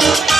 Thank.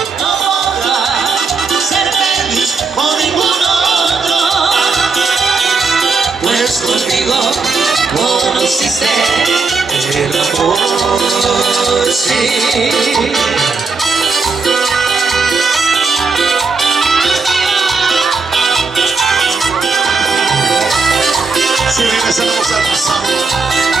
você não consegue pensar.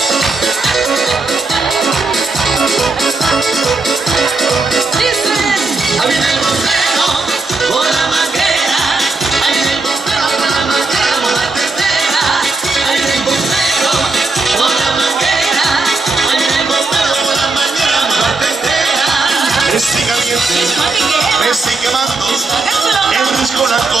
estoy quemando, estoy colando,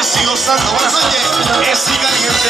estoy gozando, buenas noches, estoy caliente,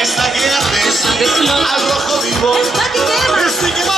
está caliente, está caliente, al rojo vivo, estoy quemando.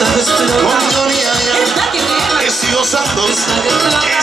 Está gozando, está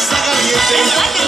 caliente.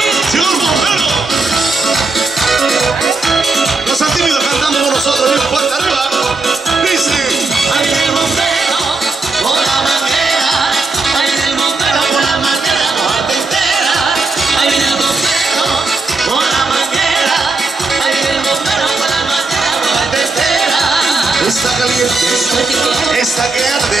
caliente, está que arde,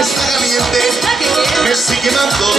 está caliente, me sigue quemando,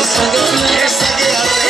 está que arde,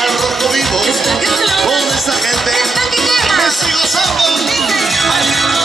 al rojo vivo, con esta gente, me sigo usando.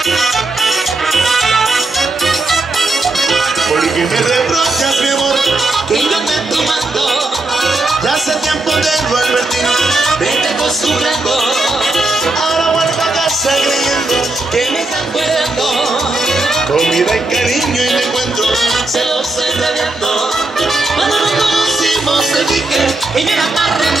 y me la parte del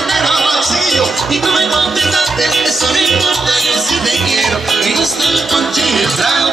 bolsillo y tú me contestaste eso no importa yo si te quiero me gusta el conchillo el trago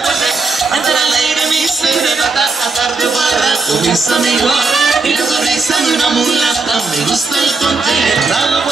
ante la ley de mi serenata a tarde guarda con mis amigos y la sonrisa de una mulata me gusta el conchillo el trago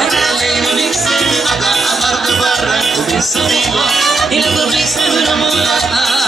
ante la ley de mi serenata a tarde guarda con mis amigos y la sonrisa de una mulata.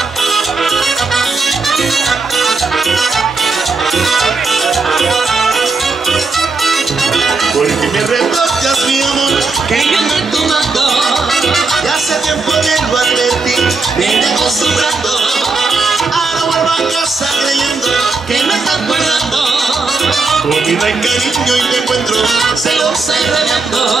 trae cariño y le encuentro celosa y rayando.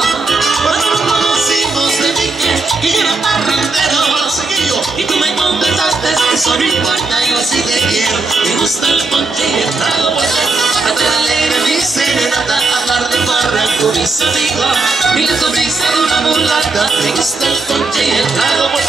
Cuando nos conocimos le dije que era parrandero, seguí yo y tú me contestaste, eso no importa, yo sí te quiero. Me gusta el ponche y el trago, pues hasta la alegre mi serenata, andar de barra con mis amigos. Mira sonrisa de una mulata, me gusta el ponche y el trago, pues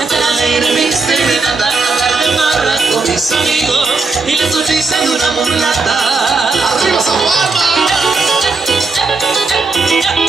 hasta la alegre mi serenata mis amigos y la sonrisa de una mulata. ¡Arriba, San